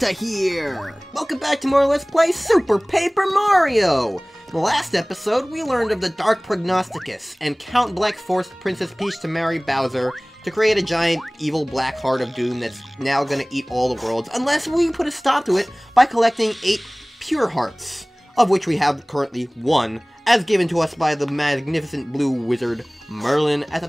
Ultizeta here! Welcome back to more Let's Play Super Paper Mario! In the last episode, we learned of the Dark Prognosticus, and Count Bleck forced Princess Peach to marry Bowser to create a giant evil black heart of doom that's now gonna eat all the worlds, unless we put a stop to it by collecting 8 pure hearts, of which we have currently one, as given to us by the magnificent blue wizard Merlon at the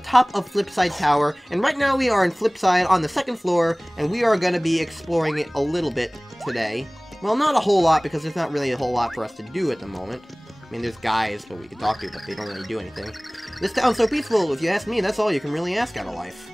top of Flipside Tower, and right now we are in Flipside on the second floor, and we are going to be exploring it a little bit today. Well, not a whole lot, because there's not really a whole lot for us to do at the moment. I mean, there's guys but we can talk to, but they don't really do anything. This town's so peaceful, if you ask me, that's all you can really ask out of life.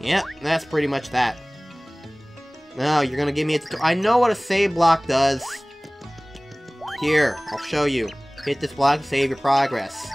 Yep, that's pretty much that. No, you're gonna give me a I know what a save block does. Here, I'll show you. Hit this block to save your progress.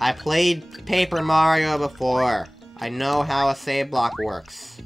I played Paper Mario before. I know how a save block works.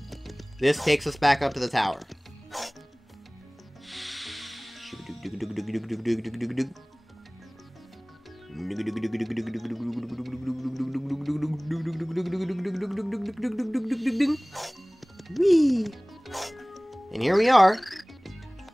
This takes us back up to the tower. Whee! And here we are.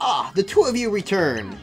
Ah, the two of you return.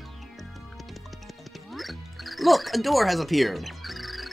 Look, a door has appeared.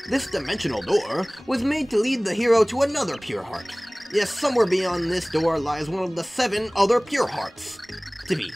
This dimensional door was made to lead the hero to another pure heart. Yes, somewhere beyond this door lies one of the seven other pure hearts. Tippy,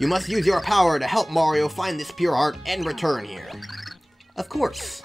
you must use your power to help Mario find this pure heart and return here. Of course.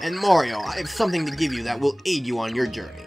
And Mario, I have something to give you that will aid you on your journey.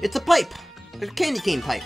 It's a pipe! A candy cane pipe.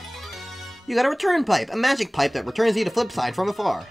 You got a return pipe, a magic pipe that returns you to Flipside from afar.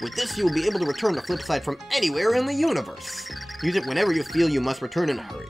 With this, you will be able to return to Flipside from anywhere in the universe. Use it whenever you feel you must return in a hurry.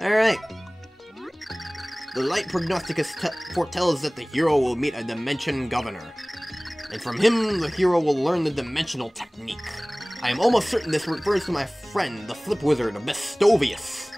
Alright. The Light Prognosticus foretells that the hero will meet a Dimension Governor. And from him, the hero will learn the Dimensional Technique. I am almost certain this refers to my friend, the Flip Wizard, Bestovius.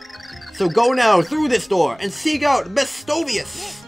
So go now through this door and seek out Bestovius!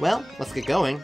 Well, let's get going.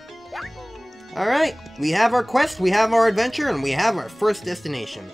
Alright, we have our quest, we have our adventure, and we have our first destination.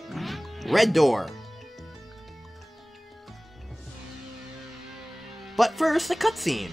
Red Door. But first, a cutscene.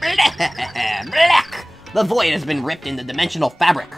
Bleck! The void has been ripped in the dimensional fabric.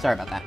Sorry about that.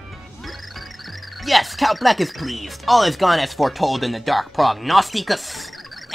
Yes, Count Bleck is pleased. All is gone as foretold in the Dark Prognosticus.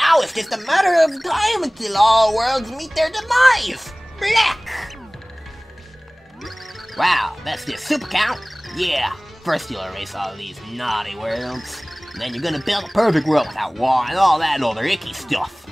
Now it's just a matter of time until all worlds meet their demise. Bleck! Wow, that's the super count? Yeah, first you'll erase all these naughty worlds. Then you're gonna build a perfect world without war and all that other icky stuff.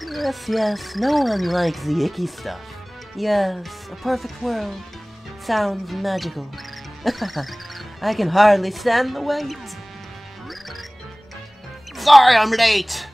Yes, yes, no one likes the icky stuff. Yes, a perfect world. Sounds magical. I can hardly stand the wait. Sorry I'm late!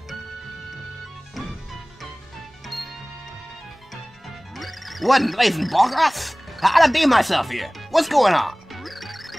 What in blazing ballgrass? How'd I be myself here? What's going on?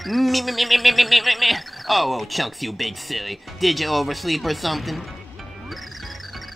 Me, me, me, me, me, me, me, me. Oh, oh, Chunks, you big silly. Did you oversleep or something?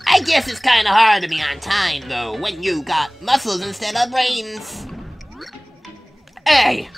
I guess it's kinda hard to be on time, though, when you got muscles instead of brains. Hey!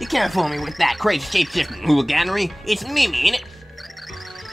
You can't fool me with that crazy shape-shifting hooliganery. It's Mimi, innit?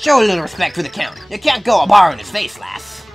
Show a little respect for the Count. You can't go a bar in his face, lass.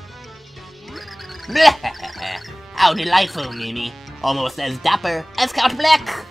How delightful, Mimi. Almost as dapper as Count Bleck.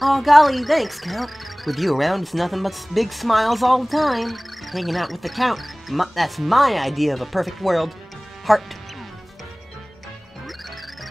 Oh golly, thanks, Count. With you around, it's nothing but big smiles all the time. Hanging out with the Count, my, that's my idea of a perfect world. Heart.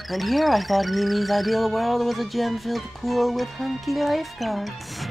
And here I thought Mimi's ideal world was a gem-filled pool with hunky lifeguards.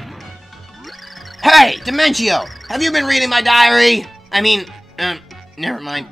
Hey, Dimentio! Have you been reading my diary? I mean, um, never mind.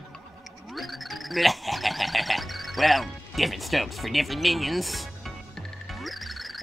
well, different strokes for different minions.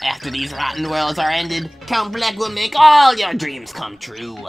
After these rotten worlds are ended, Count Bleck will make all your dreams come true.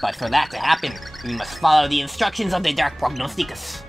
But for that to happen, you must follow the instructions of the Dark Prognosticus.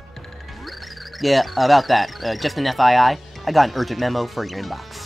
Yeah, about that. Uh, just an FYI, I got an urgent memo for your inbox.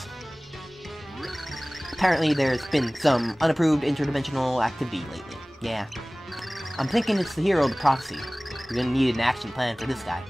Apparently there's been some unapproved interdimensional activity lately. Yeah. I'm thinking it's the hero of the prophecy. You're gonna need an action plan for this guy.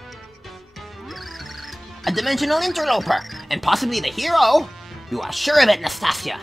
A dimensional interloper, and possibly the hero? You are sure of it, Nastasia?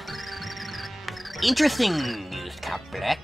Interesting, mused Count Bleck.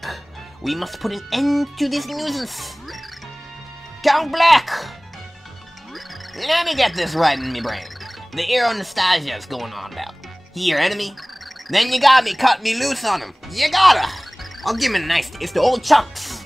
We must put an end to this nuisance. Count Bleck! Let me get this right in me brain. The hero Nastasia is going on about. He your enemy? Then you got me cut me loose on him. You gotta! I'll give him a nice taste of O'Chunks.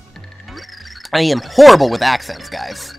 I am horrible with accents, guys.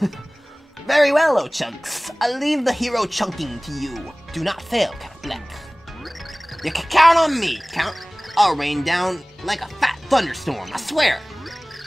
Very well, O'Chunks. I'll leave the hero chunking to you. Do not fail, Count Bleck. You can count on me, Count. I'll rain down like a fat thunderstorm, I swear.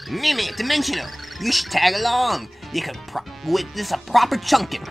Mimi, Dimentio, you should tag along. You can pro witness a proper chunking.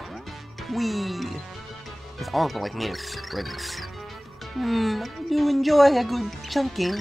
Wee. His arms are like made of springs. Hmm, I do enjoy a good chunking.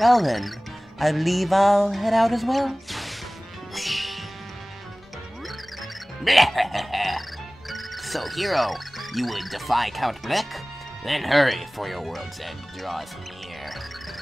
Well then, I believe I'll head out as well. so, hero, you would defy Count Bleck? Then hurry, for your world's end draws near.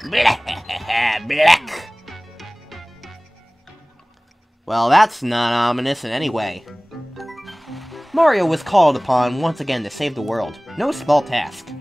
Bleck! Well, that's not ominous in any way. Mario was called upon once again to save the world. No small task.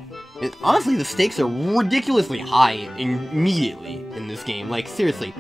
It, honestly, the stakes are ridiculously high immediately in this game. Like, seriously.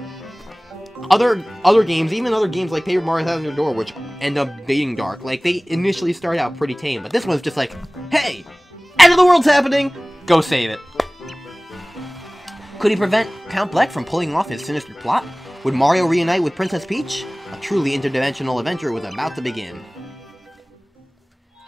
Other other games, even other games like Paper Mario Thousand Door, which end up being dark, like, they initially start out pretty tame, but this one's just like, hey, end of the world's happening! Go save it. Could he prevent Count Bleck from pulling off his sinister plot? Would Mario reunite with Princess Peach? A truly interdimensional adventure was about to begin.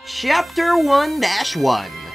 Chapter 1-1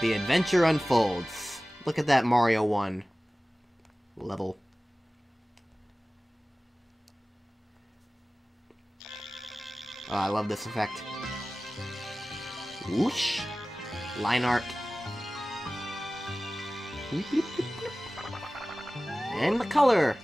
The adventure unfolds. Look at that Mario 1 level. Oh, I love this effect. Whoosh. Line art. And the color.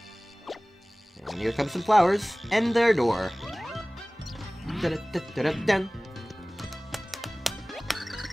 And here comes some flowers, and their door.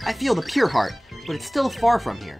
I feel the pure heart, but it's still far from here.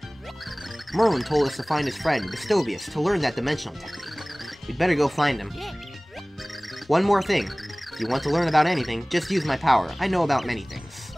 Merlon told us to find his friend, Gustovius, to learn that dimensional technique. We'd better go find him. One more thing. If you want to learn about anything, just use my power. I know about many things.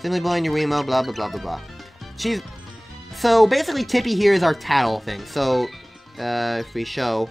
Simply blowing your Wiimote, blah blah blah blah blah. She's... So, basically, Tippy here is our tattle thing. So, uh, if we show...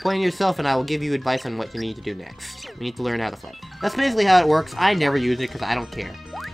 Point yourself and I will give you advice on what you need to do next. We need to learn how to flip. That's basically how it works. I never use it because I don't care.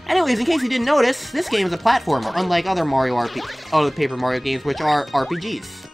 Anyways, in case you didn't notice, this game is a platformer, unlike other Mario RP- other Paper Mario games, which are RPGs.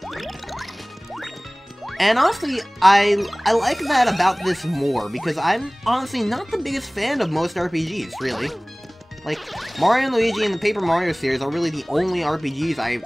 And honestly, I I like that about this more, because I'm honestly not the biggest fan of most RPGs, really. Like, Mario and Luigi and the Paper Mario series are really the only RPGs I...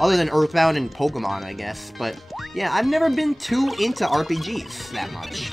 Other than Earthbound and Pokemon, I guess, but... Yeah, I've never been too into RPGs that much.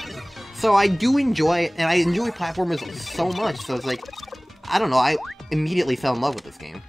So I do enjoy, and I enjoy platformers so much, so it's like... I don't know, I immediately fell in love with this game.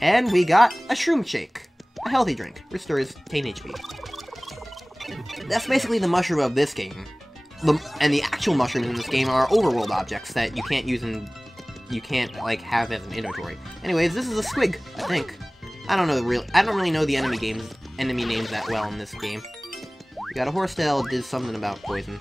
And we got a Shroom Shake. A healthy drink. Restores 10 HP. That's basically the mushroom of this game. The, and the actual mushrooms in this game are overworld objects that you can't use in... You can't, like, have as an inventory. Anyways, this is a squig, I think. I don't know the real... I don't really know the enemy games, enemy names that well in this game. We got a horse tail did something about poison.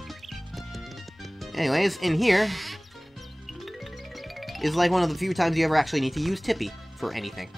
Anyways, in here... Is like one of the few times you ever actually need to use Tippy for anything.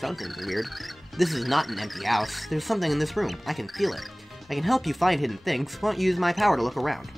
Something's weird. This is not an empty house. There's something in this room. I can feel it. I can help you find hidden things. Why don't you use my power to look around?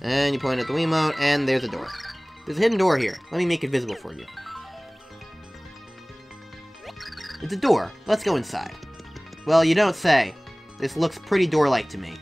And you point at the Wiimote, and there's a door. There's a hidden door here. Let me make it visible for you. It's a door. Let's go inside. Well, you don't say. This looks pretty door-like to me.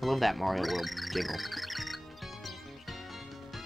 I love that Mario World jingle.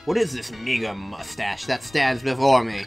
What is this meager mustache that stands before me?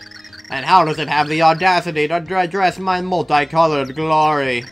And how does it have the audacity to dress my multicolored glory?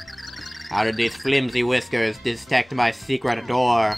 How did these flimsy whiskers detect my secret door?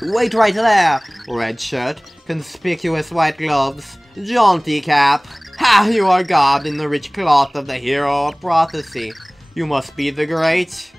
Wait right there! Red shirt, conspicuous white gloves, jaunty cap. Ha! You are garbed in the rich cloth of the hero of prophecy. You must be the great...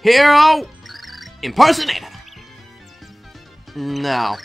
Hero! Impersonator! No.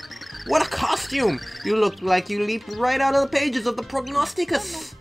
What a costume! You look like you leaped right out of the pages of the Prognosticus!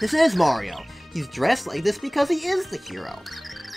This is Mario. He's dressed like this because he is the hero.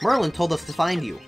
Merlon told us to find you.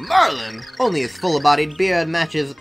Merlon? Only his full-bodied beard matches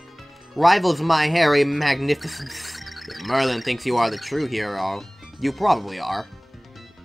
rivals my hairy magnificence. If Merlon thinks you are the true hero, you probably are.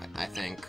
I, I think.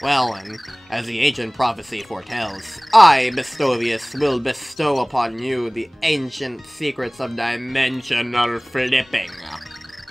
Well, and as the ancient prophecy foretells, I, Bestovius, will bestow upon you the ancient secrets of dimensional flipping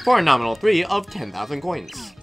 for a nominal 3 of 10,000 coins.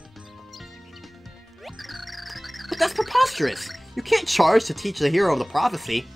But that's preposterous! You can't charge to teach the hero of the prophecy.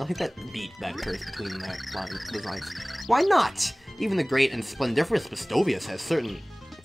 I think that beat that curse between that line. Why not? Even the great and splendiferous Bestovius has certain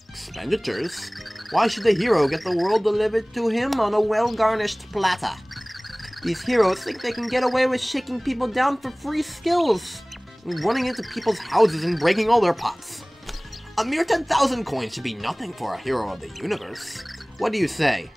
expenditures. Why should the hero get the world delivered to him on a well-garnished platter? These heroes think they can get away with shaking people down for free skills, running into people's houses and breaking all their pots. A mere 10,000 coins should be nothing for a hero of the universe. What do you say?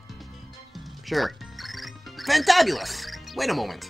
Sure. Fantabulous! Wait a moment.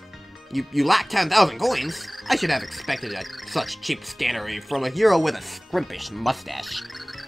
You, you lack 10,000 coins? I should have expected a, such cheap scannery from a hero with a scrimpish mustache.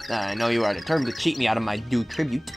Uh, I know you are determined to cheat me out of my due tribute.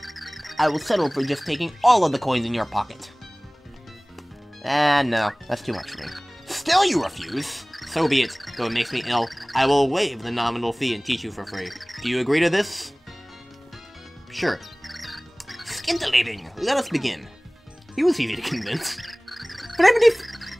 I will settle for just taking all of the coins in your pocket. Ah, no. That's too much for me. Still you refuse? So be it. Though it makes me ill, I will waive the nominal fee and teach you for free. Do you agree to this? Sure. Scintillating! Let us begin. He was easy to convince. Flimmity,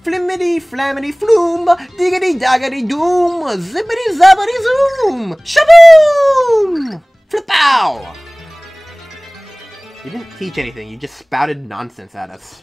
flimmity, flammity, flume, diggity, daggity, doom, zippity, zappity, zoom, shaboom! Flip Flipow! You didn't teach anything, you just spouted nonsense at us.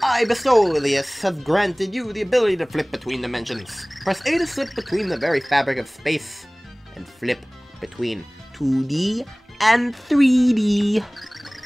I, Bestovius, have granted you the ability to flip between dimensions. Press A to slip between the very fabric of space, and flip between 2D and 3D.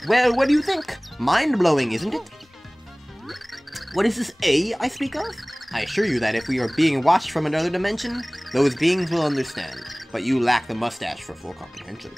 Well, what do you think? Mind-blowing, isn't it? What is this A I speak of? I assure you that if we are being watched from another dimension, those beings will understand, but you lack the mustache for full comprehension.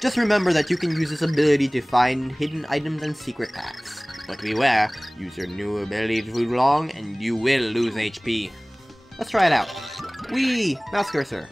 Just remember that you can use this ability to find hidden items and secret paths. But beware, use your new ability too long and you will lose HP. Let's try it out. Whee! Mouse cursor.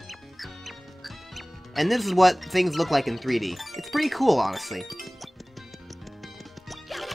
And this is what things look like in 3D. It's pretty cool, honestly.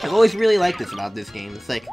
I've always really liked this about this game. It's like,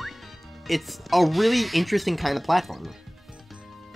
it's a really interesting kind of platformer.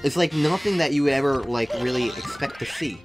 It's like nothing that you would ever, like, really expect to see.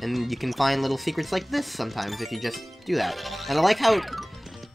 And you can find little secrets like this sometimes if you just do that. And I like how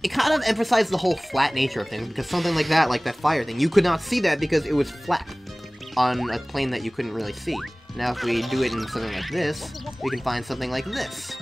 it kind of emphasized the whole flat nature of things, because something like that, like that fire thing, you could not see that because it was flat on a plane that you couldn't really see. Now if we do it in something like this, we can find something like this.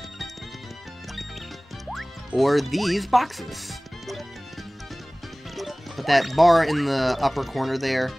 Or these boxes. But that bar in the upper corner there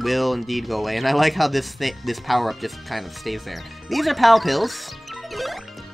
will indeed go away, and I like how this this power-up just kind of stays there. These are PAL pills,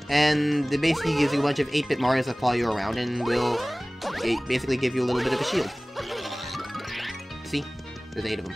and it basically gives you a bunch of 8-bit Marios that follow you around, and will basically give you a little bit of a shield. See? There's eight of them.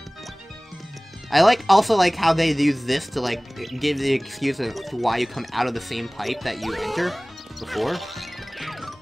I like also like how they use this to like give the excuse of why you come out of the same pipe that you enter before.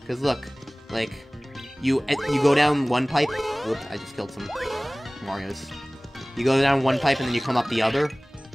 Cause look, like you uh, you go down one pipe. Whoops, I just killed some Mario's. You go down one pipe and then you come up the other,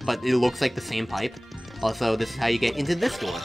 but it looks like the same pipe. Also, this is how you get into this door.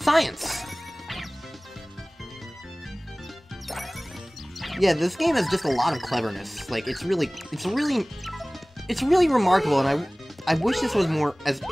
Science! Yeah, this game has just a lot of cleverness. Like, it's really, it's really, it's really remarkable, and I, I wish this was more as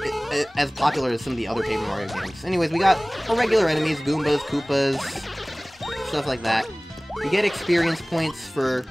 as popular as some of the other Paper Mario games. Anyways, we got our regular enemies, Goombas, Koopas, stuff like that. You get experience points for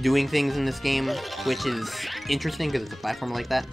doing things in this game, which is interesting because it's a platform like that.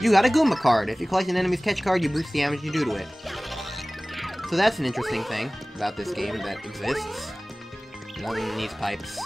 You got a Goomba card. If you collect an enemy's catch card, you boost the damage you do to it. So that's an interesting thing about this game that exists. Nothing in these pipes.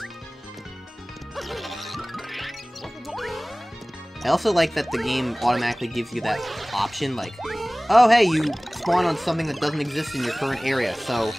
I also like that the game automatically gives you that option, like, oh hey, you spawn on something that doesn't exist in your current area, so,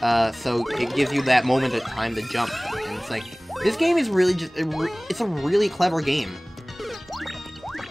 uh, so it gives you that moment of time to jump, and it's like, this game is really just, it's a really clever game.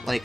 Like,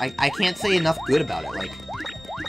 I, I can't say enough good about it, like,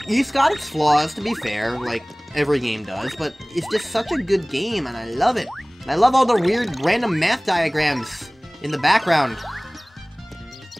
it's got its flaws, to be fair, like every game does, but it's just such a good game, and I love it. And I love all the weird random math diagrams in the background.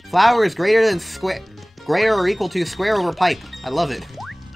Flower is greater than square, greater or equal to square over pipe. I love it.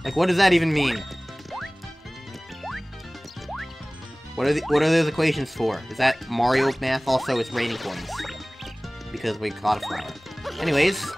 Like, what does that even mean? What are the, what are those equations for? Is that Mario math? Also, it's raining coins. Because we caught a flower. Anyways,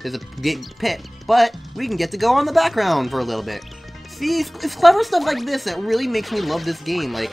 there's a big pit, but we can get to go on the background for a little bit. See, it's, it's clever stuff like this that really makes me love this game. Like,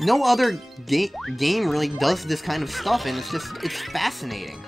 no other ga game really does this kind of stuff, and it's just, it's fascinating.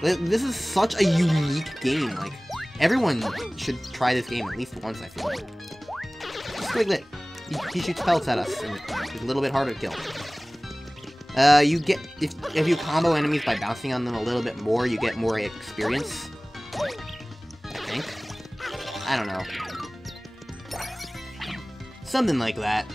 This is such a unique game, like, everyone should try this game at least once, I feel. Squiglet, he, he shoots pelts at us, and he's a little bit harder to kill. Uh, you get, if, if you combo enemies by bouncing on them a little bit more, you get more experience. I think. I don't know. Something like that.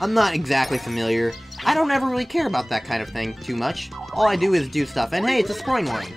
I'm not exactly familiar. I don't ever really care about that kind of thing too much. All I do is do stuff, and hey, it's a Sproingling.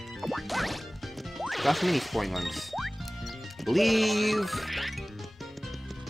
Got some mini Sproinglings. I believe...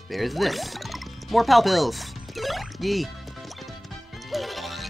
There's this. More Pal Pills! Yee.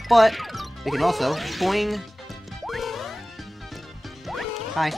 But, we can also boing. Hi.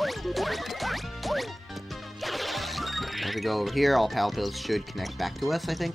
If we go over here, all Pal Pills should connect back to us, I think.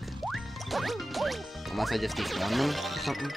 Unless I just despawn them or something.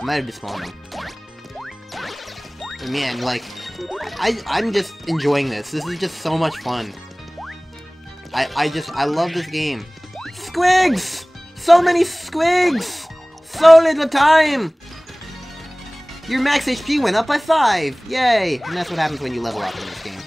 I might have despawned them. man, like, I, I'm just enjoying this. This is just so much fun. I, I just, I love this game. Squigs! So many squigs! So little time! Your max HP went up by 5! Yay! And that's what happens when you level up in this game.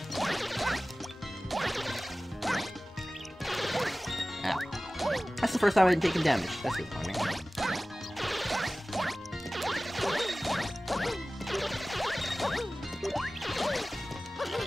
That's the first time I've taken damage. That's good me.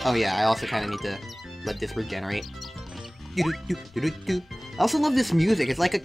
Oh yeah, I also kind of need to let this regenerate. I also love this music. It's like a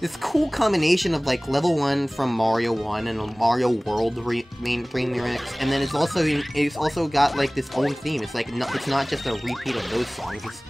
this cool combination of like level one from Mario One and a Mario World re main remix, and then it's also it's also got like this own theme. It's like it's not just a repeat of those songs. It's,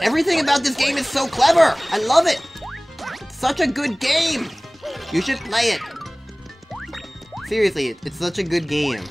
everything about this game is so clever. I love it. It's such a good game. You should play it. Seriously, it's such a good game.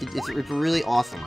It's, it's really awesome.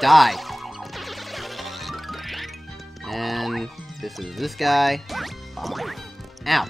Die! And this is this guy. Ow.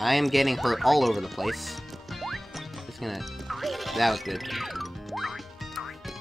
I am getting hurt all over the place. Just gonna... That was good.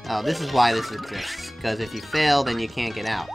Oh, this is why this exists. Because if you fail, then you can't get out.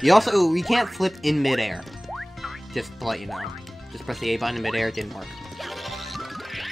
You also... You can't flip in midair. Just to let you know. Just press the A button in midair, it didn't work.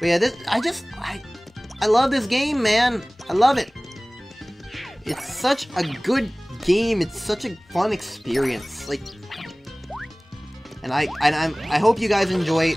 But yeah, this... I just... I, I love this game, man. I love it. It's such a good game. It's such a fun experience. Like, and I and I'm, I hope you guys enjoy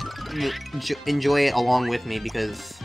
enjoy it along with me because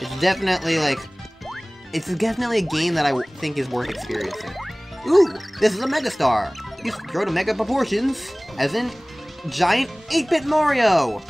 it's definitely like it's definitely a game that I think is worth experiencing. Ooh, this is a Megastar. You grow to mega proportions, as in giant 8-bit Mario.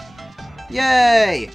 Yay!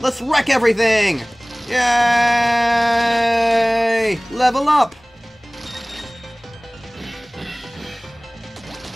Let's wreck everything! Yay! Level up!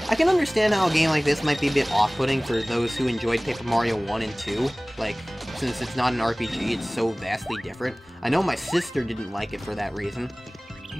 I can understand how a game like this might be a bit off-putting for those who enjoyed Paper Mario 1 and 2. Like, since it's not an RPG, it's so vastly different. I know my sister didn't like it for that reason.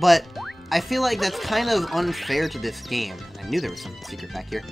But, I feel like that's kind of unfair to this game. I knew there was some secret back here.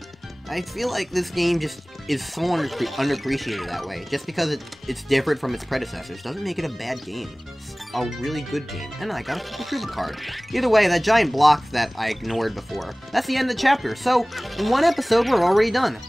I feel like this game just is so under underappreciated that way. Just because it, it's different from its predecessors doesn't make it a bad game. It's a really good game. And I got a approval card. Either way, that giant block that I ignored before, that's the end of the chapter. So, in one episode, we're already done.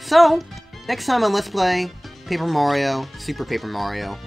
So, next time on Let's Play Paper Mario, Super Paper Mario,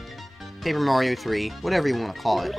Paper Mario 3, whatever you want to call it,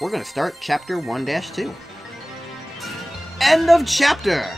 we're going to start Chapter 1-2. End of chapter!